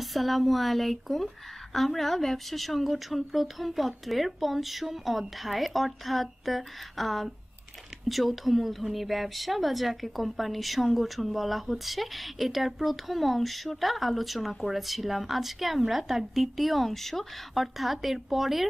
আসসালামু আলাইকুম। আমরা ব্যবসা সংগঠন প্রথম পত্রের পঞ্চম অধ্যায়, অর্থাৎ যৌথ মূলধনী ব্যবসা বা যাকে কোম্পানির সংগঠন বলা হচ্ছে, এটার প্রথম অংশটা আলোচনা করেছিলাম। আজকে আমরা তার দ্বিতীয় অংশ, অর্থাৎ এর পরের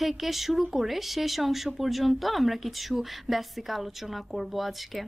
থেকে শুরু করে শেষ অংশ পর্যন্ত আমরা কিছু বেসিক আলোচনা করব আজকে।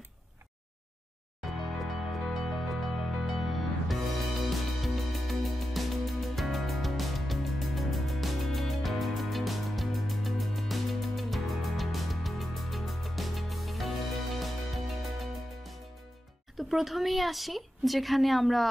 প্রথমেই আসি, যেখানে আমরা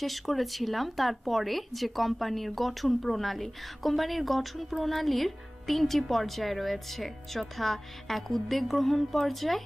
শেষ করেছিলাম তারপরে যে কোম্পানির গঠন প্রণালী। কোম্পানির গঠন প্রণালীর তিনটি পর্যায় রয়েছে, যথা এক উদ্যোগ গ্রহণ পর্যায়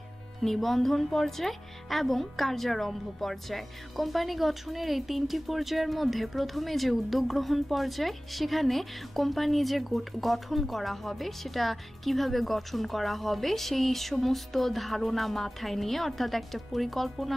নিবন্ধন পর্যায় এবং কার্যারম্ভ পর্যায়। কোম্পানি গঠনের এই তিনটি পর্যায়ের মধ্যে প্রথমে যে উদ্যোগ গ্রহণ পর্যায়, সেখানে কোম্পানি যে গঠন করা হবে, সেটা কীভাবে গঠন করা হবে, সেই সমস্ত ধারণা মাথায় নিয়ে, অর্থাৎ একটা পরিকল্পনা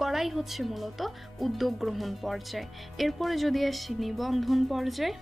করাই হচ্ছে মূলত উদ্যোগ গ্রহণ পর্যায়। এরপরে যদি আসি নিবন্ধন পর্যায়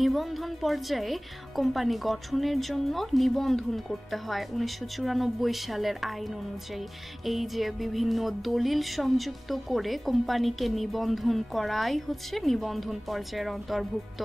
নিবন্ধন পর্যায়ে কোম্পানি গঠনের জন্য নিবন্ধন করতে হয় উনিশশো চুরানব্বই সালের আইন অনুযায়ী। এই যে বিভিন্ন দলিল সংযুক্ত করে কোম্পানিকে নিবন্ধন করাই হচ্ছে নিবন্ধন পর্যায়ের অন্তর্ভুক্ত।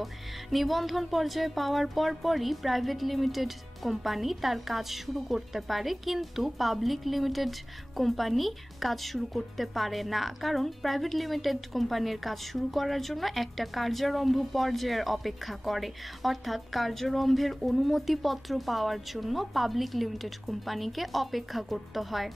নিবন্ধন পর্যায়ে পাওয়ার পরপরই প্রাইভেট লিমিটেড কোম্পানি তার কাজ শুরু করতে পারে, কিন্তু পাবলিক লিমিটেড কোম্পানি কাজ শুরু করতে পারে না। কারণ প্রাইভেট লিমিটেড কোম্পানির কাজ শুরু করার জন্য একটা কার্যারম্ভ পর্যায়ের অপেক্ষা করে। অর্থাৎ কার্যরম্ভের অনুমতিপত্র পাওয়ার জন্য পাবলিক লিমিটেড কোম্পানিকে অপেক্ষা করতে হয়।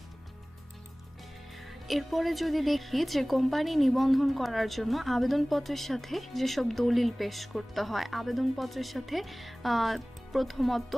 এরপরে যদি দেখি যে কোম্পানি নিবন্ধন করার জন্য আবেদনপত্রের সাথে যেসব দলিল পেশ করতে হয়, আবেদনপত্রের সাথে প্রথমত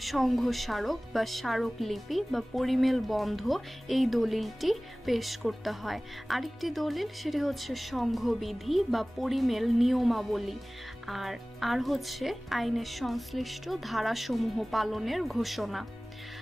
সংঘ স্মারক বা স্মারক লিপি বা পরিমেল বন্ধ এই দলিলটি পেশ করতে হয়। আরেকটি দলিল সেটি হচ্ছে সংঘবিধি বা পরিমেল নিয়মাবলী আর আর হচ্ছে আইনের সংশ্লিষ্ট ধারাসমূহ পালনের ঘোষণা।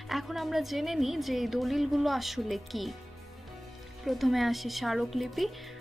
এখন আমরা জেনে নিই যে এই দলিলগুলো আসলে কি। প্রথমে আসি স্মারকলিপি সম-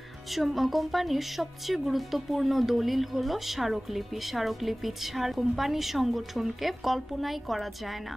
কোম্পানির সবচেয়ে গুরুত্বপূর্ণ দলিল হলো স্মারকলিপি। স্মারকলিপি ছাড়া কোম্পানির সংগঠনকে কল্পনাই করা যায় না।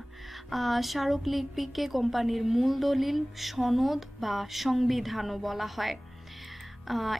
স্মারকলিপিকে কোম্পানির মূল দলিল সনদ বা সংবিধানও বলা হয়।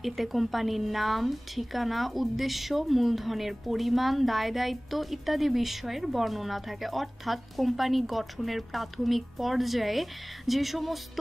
এতে কোম্পানির নাম, ঠিকানা, উদ্দেশ্য, মূলধনের পরিমাণ দায় দায়িত্ব ইত্যাদি বিষয়ের বর্ণনা থাকে। অর্থাৎ কোম্পানি গঠনের প্রাথমিক পর্যায়ে যে সমস্ত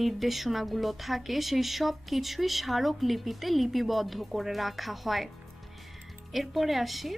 নির্দেশনাগুলো থাকে সেই সব কিছুই স্মারক লিপিতে লিপিবদ্ধ করে রাখা হয়। এরপরে আসি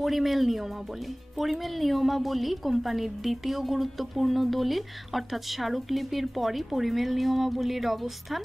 পরিমেল নিয়মাবলী। পরিমেল নিয়মাবলী কোম্পানির দ্বিতীয় গুরুত্বপূর্ণ দলিল, অর্থাৎ স্মারকলিপির পরই পরিমেল নিয়মাবলীর অবস্থান।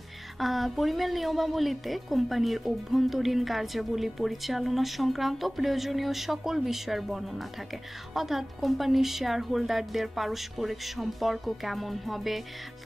পরিমেল নিয়মাবলীতে কোম্পানির অভ্যন্তরীণ কার্যাবলী পরিচালনা সংক্রান্ত প্রয়োজনীয় সকল বিষয়ের বর্ণনা থাকে। অর্থাৎ কোম্পানির শেয়ার হোল্ডারদের পারস্পরিক সম্পর্ক কেমন হবে,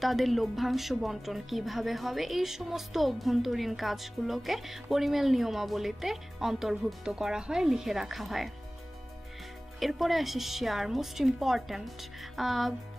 তাদের লভ্যাংশ বন্টন কীভাবে হবে, এই সমস্ত অভ্যন্তরীণ কাজগুলোকে পরিমেল নিয়মাবলীতে অন্তর্ভুক্ত করা হয়, লিখে রাখা হয়। এরপরে আসি শেয়ার মোস্ট ইম্পর্ট্যান্ট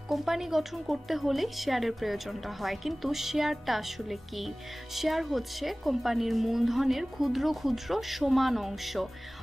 কোম্পানি গঠন করতে হলে শেয়ারের প্রয়োজনটা হয়। কিন্তু শেয়ারটা আসলে কি? শেয়ার হচ্ছে কোম্পানির মূলধনের ক্ষুদ্র ক্ষুদ্র সমান অংশ।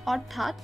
অর্থাৎ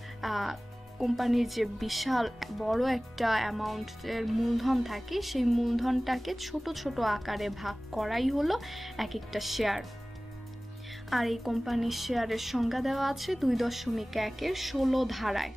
কোম্পানির যে বিশাল বড় একটা অ্যামাউন্টের মূলধন থাকে, সেই মূলধনটাকে ছোট ছোট আকারে ভাগ করাই হলো এক একটা শেয়ার। আর এই কোম্পানির শেয়ারের সংজ্ঞা দেওয়া আছে দুই দশমিক একের ষোলো ধারায়।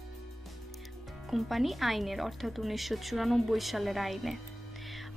কোম্পানি আইনের, অর্থাৎ উনিশশো চুরানব্বই সালের আইনে।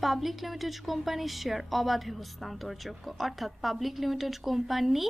পাবলিক লিমিটেড কোম্পানির শেয়ার অবাধে হস্তান্তরযোগ্য, অর্থাৎ পাবলিক লিমিটেড কোম্পানি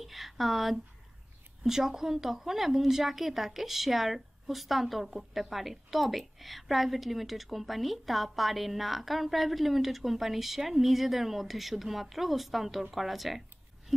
যখন তখন এবং যাকে তাকে শেয়ার হস্তান্তর করতে পারে। তবে প্রাইভেট লিমিটেড কোম্পানি তা পারে না, কারণ প্রাইভেট লিমিটেড কোম্পানির শেয়ার নিজেদের মধ্যে শুধুমাত্র হস্তান্তর করা যায়।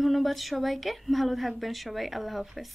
ধন্যবাদ সবাইকে, ভালো থাকবেন সবাই, আল্লাহ হাফেজ।